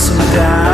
nosso lugar.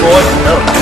Soldier Boy. No.